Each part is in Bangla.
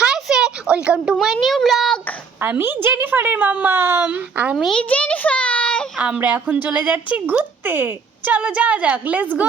Hi friend welcome to my new blog আমি জেনিফারের মাম্মাম। আমি জেনিফার। আমরা এখন চলে যাচ্ছি ঘুরতে। চলো যাওয়া যাক লেটস গো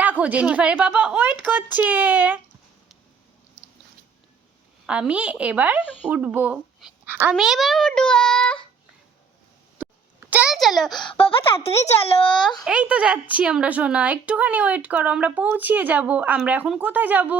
দেখো জেনিফারের বাবা ওয়েট করছে। আমি এবার উঠবো। আমি এবার উঠবো। চলো চলো। বাবা তাড়াতাড়ি চলো। এই তো যাচ্ছি আমরা সোনা। একটুখানি ওয়েট করো আমরা পৌঁছিয়ে যাব। আমরা এখন কোথায় যাব?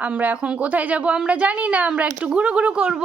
আমরা এখন কোথায় যাব আমরা জানি না আমরা একটু ঘুরু ঘুরু করব।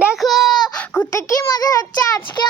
দেখো ঘুরতে কি মজা হচ্ছে? আজকে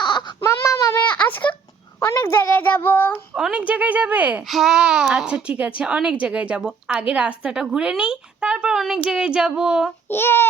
মাম্মা মামে আজকে অনেক জায়গায় যাব। অনেক জায়গায় যাবে? হ্যাঁ। আচ্ছা ঠিক আছে অনেক জায়গায় যাব। আগে রাস্তাটা ঘুরে নিই তারপর অনেক জায়গায় যাব। ইয়ে।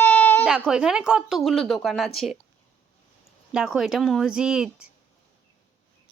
দেখো এখানে কতগুলো দোকান আছে। দেখো এটা মসজিদ।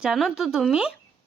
জানো তো তুমি?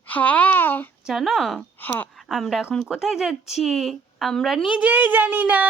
হ্যাঁ। জানো? হ্যাঁ। আমরা এখন কোথায় যাচ্ছি? আমরা নিজেই জানি না।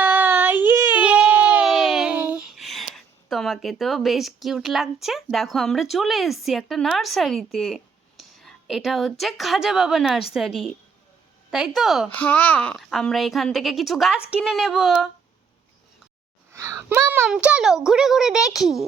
ইয়ে! ইয়ে! তোমাকে তো বেশ কিউট লাগছে। দেখো আমরা চলে এসেছি একটা নার্সারিতে। এটা হচ্ছে খাজা বাবা নার্সারি। তাই তো? হ্যাঁ। আমরা এখান থেকে কিছু গাছ কিনে নেব। মামাম চলো ঘুরে ঘুরে দেখি।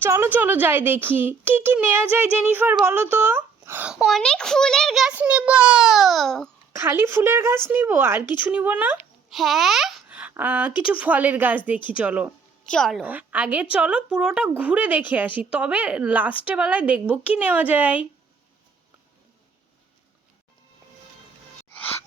চলো চলো যাই দেখি। কি কি নেওয়া যায় জেনিফার বলো তো? অনেক ফুলের গাছ নিব। খালি ফুলের গাছ নিব? আর কিছু নিব না? হ্যাঁ? কিছু ফলের গাছ দেখি চলো। চলো। আগে চলো পুরোটা ঘুরে দেখে আসি। তবে লাস্টে বেলায় দেখব কি নেওয়া যায়।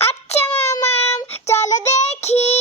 আচ্ছা মামাম চলো দেখি।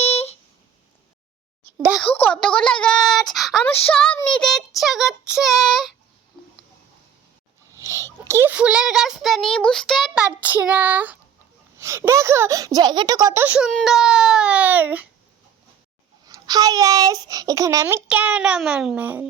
দেখো কতগুলো গাছ আমার সব নিতে ইচ্ছা করছে। কি ফুলের গাছটা নিয়ে বুঝতে পারছি না। দেখো, জায়গাটা কত সুন্দর। হাই গাইস এখানে আমি ক্যামেরাম্যান ম্যান।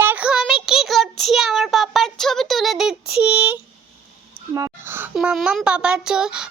দেখো, আমি কি করছি? আমার পাপার ছবি তুলে দিচ্ছি। মাম্মাম পাপার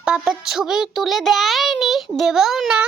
পাপার ছবি তুলে দেয়নি, দেবেও না।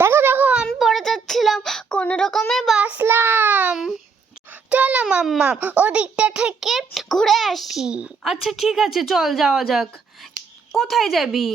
দেখো দেখো, আমি পড়ে যাচ্ছিলাম, কোনো রকমে বাসলাম চলো মাম্মাম ওদিকটা থেকে ঘুরে আসি। আচ্ছা ঠিক আছে চল যাওয়া যাক। কোথায় যাবি?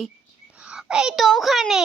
এই তো ওখানে।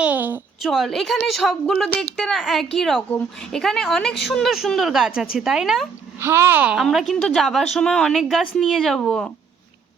চল এখানে সবগুলো দেখতে না একই রকম। এখানে অনেক সুন্দর সুন্দর গাছ আছে তাই না? হ্যাঁ। আমরা কিন্তু যাবার সময় অনেক গাছ নিয়ে যাব।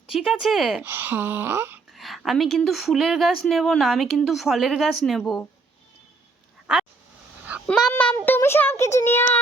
ঠিক আছে? হ্যাঁ। আমি কিন্তু ফুলের গাছ নেব না আমি কিন্তু ফলের গাছ নেব। মাম্মাম তুমি সব কিছু নিও।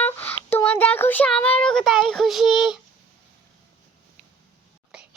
তোমার যা খুশি, আমারও তাই খুশি।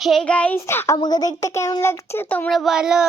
হে গাইস আমাকে দেখতে কেমন লাগছে তোমরা বলো।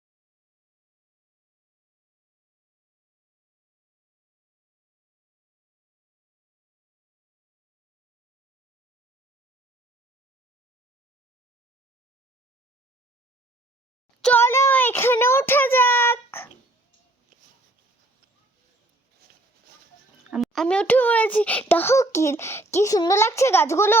আমি উঠে পড়েছি। দেখো কি কি সুন্দর লাগছে গাছগুলো।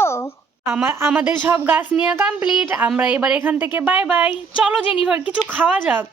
আমার আমাদের সব গাছ নেওয়া কমপ্লিট আমরা এবার এখান থেকে বাই বাই চলো জেনিফার কিছু খাওয়া যাক।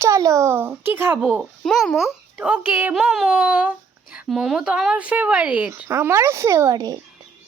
চলো। কি খাব? মোমো। ওকে মোমো। মোমো তো আমার ফেভারিট আমারও ফেভারিট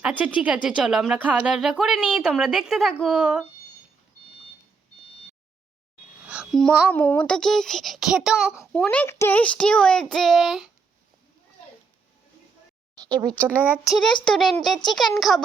আচ্ছা ঠিক আছে চলো আমরা খাওয়া দাওয়াটা করে নিই। তোমরা দেখতে থাকো। মা মোমোটা কি খেতে অনেক টেস্টি হয়েছে। এবার চলে যাচ্ছি রেস্টুরেন্টে চিকেন খাব।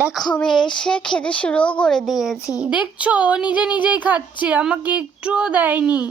দেখো আমি এসে খেতে শুরু করে দিয়েছি। দেখছ ও নিজে নিজেই খাচ্ছে আমাকে একটুও দেয়নি।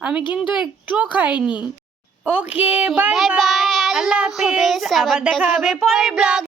আমি কিন্তু একটুও খাইনি। ওকে বাই বাই আল্লাহ হাফেজ। আবার দেখা হবে পরের ব্লগ